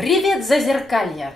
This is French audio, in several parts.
Привет, зазеркалье!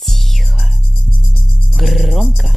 Тихо. Громко.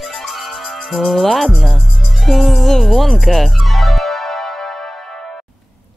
Ладно. Звонко.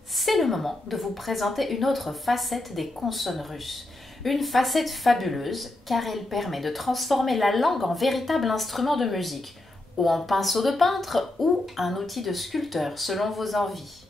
C'est le moment de vous présenter une autre facette des consonnes russes. Une facette fabuleuse car elle permet de transformer la langue en véritable instrument de musique, ou en pinceau de peintre, ou un outil de sculpteur selon vos envies.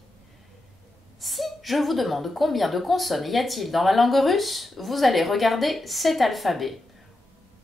Si je vous demande combien de consonnes y a-t-il dans la langue russe, vous allez regarder cet alphabet.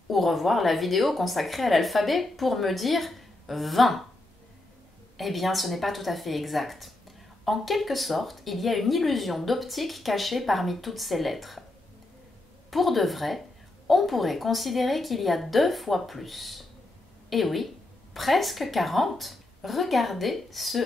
Ou revoir la vidéo consacrée à l'alphabet pour me dire 20. Eh bien, ce n'est pas tout à fait exact. En quelque sorte, il y a une illusion d'optique cachée parmi toutes ces lettres. Pour de vrai, on pourrait considérer qu'il y a deux fois plus. Et oui, presque 40. Regardez ce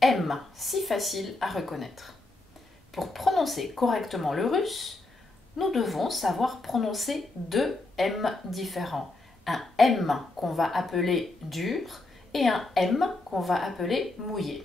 M, si facile à reconnaître. Pour prononcer correctement le russe, nous devons savoir prononcer deux M différents. Un M qu'on va appeler dur et un M qu'on va appeler mouillé.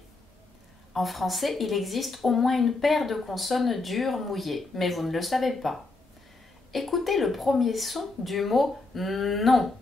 En français, il existe au moins une paire de consonnes dures mouillées, mais vous ne le savez pas. Écoutez le premier son du mot non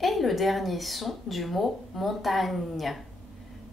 et le dernier son du mot montagne.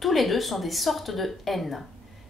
Tous les deux sont des sortes de N,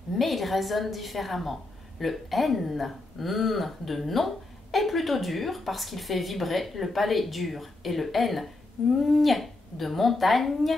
mais ils résonnent différemment. Le N de non est plutôt dur parce qu'il fait vibrer le palais dur et le N de montagne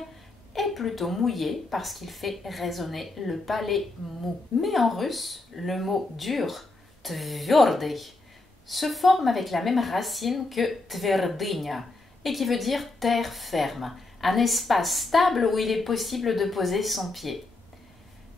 est plutôt mouillé parce qu'il fait résonner le palais mou. Mais en russe, le mot dur, tvrdy, se forme avec la même racine que tverdynia et qui veut dire terre ferme, un espace stable où il est possible de poser son pied.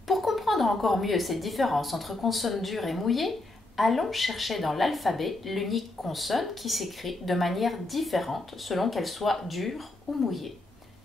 Pour comprendre encore mieux cette différence entre consonnes dures et mouillées, allons chercher dans l'alphabet l'unique consonne qui s'écrit de manière différente selon qu'elle soit dure ou mouillée.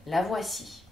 La voici.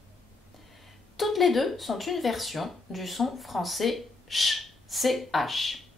Toutes les deux sont une version du son français ch, ch,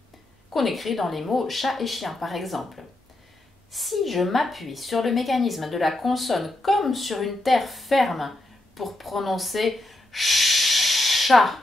qu'on écrit dans les mots chat et chien par exemple. Si je m'appuie sur le mécanisme de la consonne comme sur une terre ferme pour prononcer chat,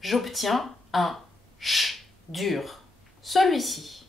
j'obtiens un ch dur, celui-ci.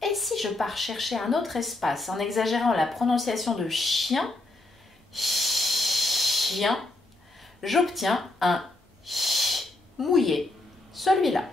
Et si je pars chercher un autre espace en exagérant la prononciation de chien, chien, j'obtiens un ch mouillé, celui-là.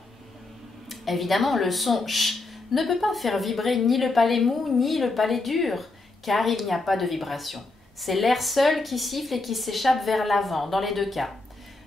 Évidemment, le son ch ne peut pas faire vibrer ni le palais mou ni le palais dur, car il n'y a pas de vibration. C'est l'air seul qui siffle et qui s'échappe vers l'avant, dans les deux cas.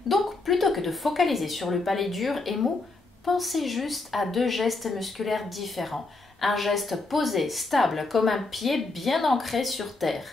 Donc, plutôt que de focaliser sur le palais dur et mou, pensez juste à deux gestes musculaires différents. Un geste posé, stable, comme un pied bien ancré sur terre,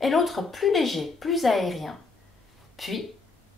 et l'autre plus léger, plus aérien. Puis,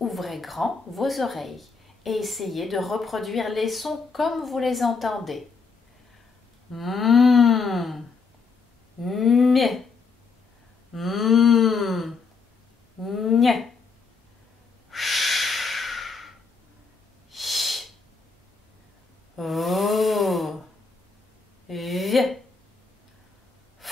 ouvrez grand vos oreilles et essayez de reproduire les sons comme vous les entendez. 嗯。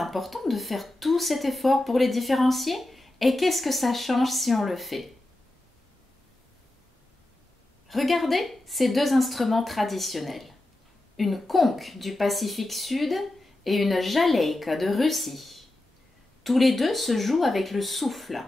Important de faire tout cet effort pour les différencier Et qu'est-ce que ça change si on le fait Regardez ces deux instruments traditionnels. Une conque du Pacifique Sud et une jaleika de Russie. Tous les deux se jouent avec le souffle.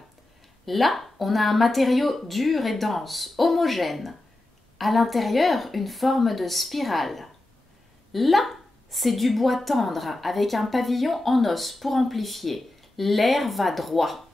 Là, on a un matériau dur et dense, homogène. À l'intérieur, une forme de spirale. Là, c'est du bois tendre avec un pavillon en os pour amplifier. L'air va droit.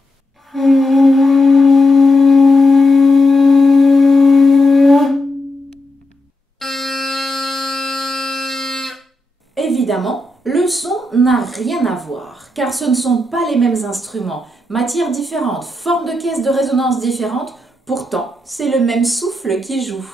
Évidemment, le son n'a rien à voir, car ce ne sont pas les mêmes instruments, matières différentes, formes de caisses de résonance différentes, pourtant c'est le même souffle qui joue.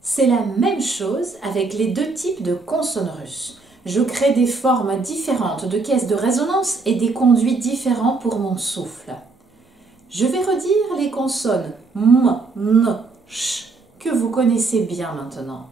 C'est la même chose avec les deux types de consonnes russes je crée des formes différentes de caisses de résonance et des conduits différents pour mon souffle. Je vais redire les consonnes M, N, Ch que vous connaissez bien maintenant.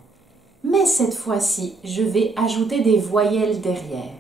Mais cette fois-ci, je vais ajouter des voyelles derrière.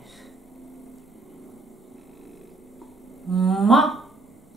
Ma,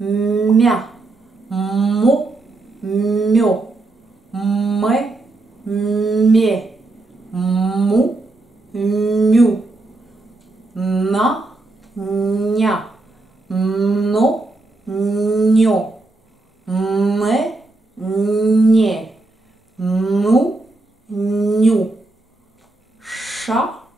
mia, mo, mio, me,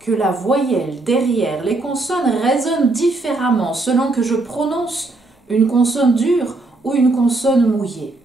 que la voyelle derrière les consonnes résonne différemment selon que je prononce une consonne dure ou une consonne mouillée.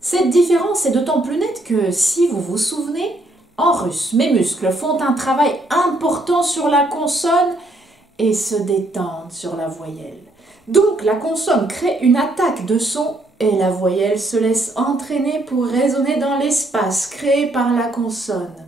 Cette différence est d'autant plus nette que, si vous vous souvenez, en russe, mes muscles font un travail important sur la consonne et se détendent sur la voyelle. Donc la consonne crée une attaque de son et la voyelle se laisse entraîner pour résonner dans l'espace créé par la consonne.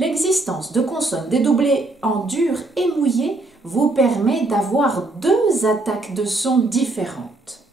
L'existence de consonnes dédoublées en dur et mouillé vous permet d'avoir deux attaques de son différentes.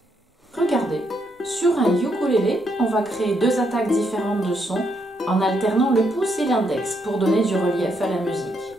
Regardez, sur un ukulélé, on va créer deux attaques différentes de son en alternant le pouce et l'index pour donner du relief à la musique.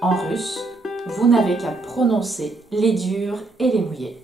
En russe, vous n'avez qu'à prononcer les durs et les mouillés.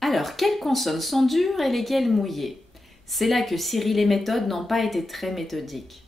Alors, quelles consonnes sont dures et lesquelles mouillées? C'est là que Cyril et méthodes n'ont pas été très méthodiques.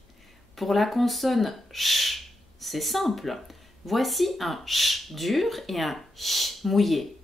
Pour la consonne ch, c'est simple. Voici un ch dur et un ch mouillé.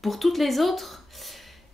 Pour toutes les autres,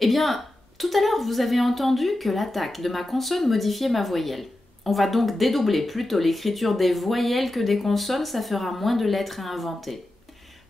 eh bien, tout à l'heure, vous avez entendu que l'attaque de ma consonne modifiait ma voyelle. On va donc dédoubler plutôt l'écriture des voyelles que des consonnes, ça fera moins de lettres à inventer.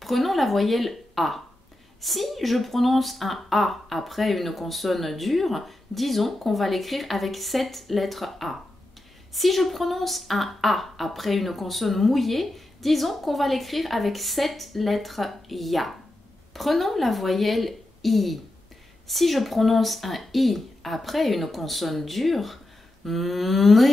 Prenons la voyelle A. Si je prononce un A après une consonne dure, disons qu'on va l'écrire avec cette lettre A. Si je prononce un A après une consonne mouillée, disons qu'on va l'écrire avec cette lettre Ya. Prenons la voyelle I. Si je prononce un I après une consonne dure,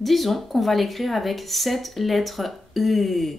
disons qu'on va l'écrire avec cette lettre E.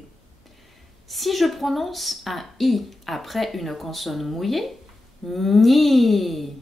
Si je prononce un i après une consonne mouillée, ni.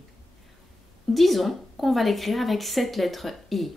Disons qu'on va l'écrire avec cette lettre i.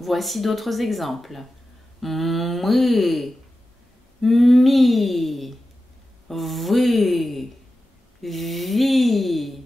Voici d'autres exemples. Mi, mi, vi, vi.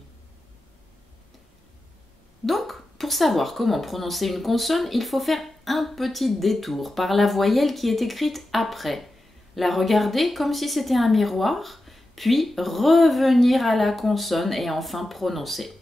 Donc, pour savoir comment prononcer une consonne, il faut faire un petit détour par la voyelle qui est écrite après la regarder comme si c'était un miroir, puis revenir à la consonne et enfin prononcer.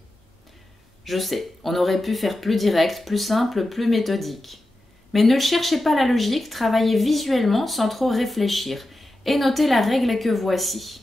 Je sais, on aurait pu faire plus direct, plus simple, plus méthodique. Mais ne cherchez pas la logique, travaillez visuellement sans trop réfléchir et notez la règle que voici.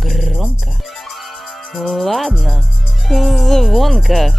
Громко. Ладно. Звонко.